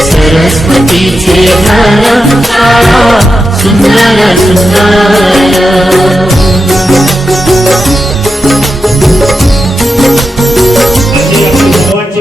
सरस्वतीचे सुंदर सुंदर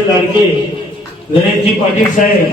लाडके गणेशजी पाटील साहेब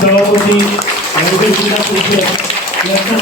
सभापती मार्गदर्शक शिक्षक यांचा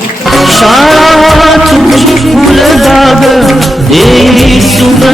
शाळा तुमची देई सुगंधित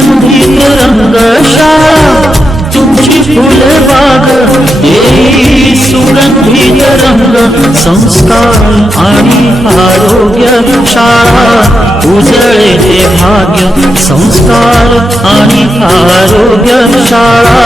रंग संस्कार आणि आरोग्य शाळा. उजळे ते भाग्य संस्कार आणि आरोग्य शाळा.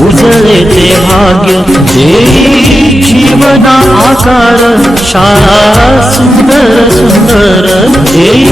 उजळे ते भाग्य देई जीवना आकार शाळा. सुंदर सुंदर देई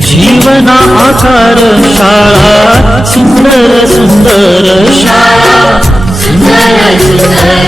जीवना आकार शाळा. सुंदर सुंदर शाळा. सुंदर सुंदर.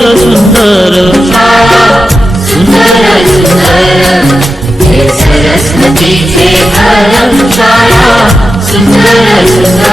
सरस्वतीचे घर शाळा सुंदर सुंदर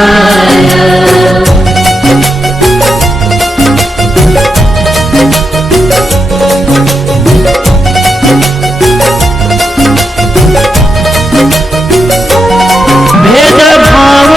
भेदभाव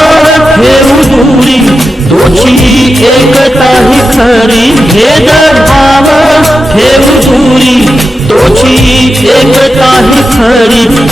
एकता ही खरी भेदभाव.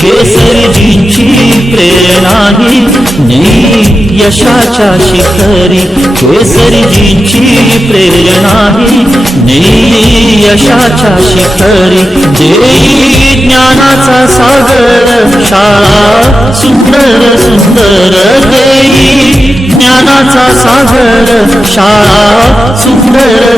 खरी केसरीजींची प्रेरणा ही यशाच्या शिखरी. केसरीजींची प्रेरणा ही यशाच्या शिखरी. देई ज्ञानाचा सागर शाळा सुंदर सुंदर देई ज्ञानाचा सागर शाळा सुंदर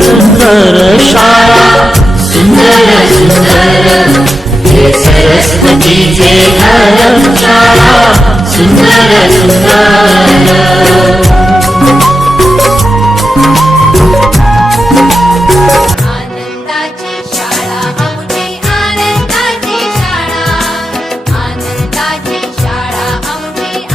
सुंदर शाळा. सुंदर सुंदर हे सरस्वतीचे घर शाळा सुंदर सुंदर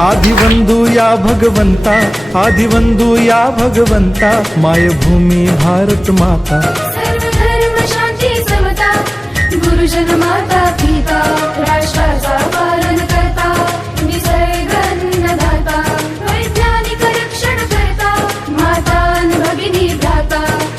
आदिवंदू या भगवंता आदिवंदू या भगवंता मायभूमी भारत माता। सर्व धर्म शांती समता गुरुजन माता पिता राष्ट्राचा पालन करता निसर्ग अन्नदाता वैज्ञानिक रक्षण करता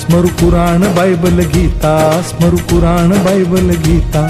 स्मरू पुराण बायबल गीता स्मरू पुराण बायबल गीता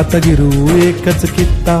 आता गिरू एकच कित्ता।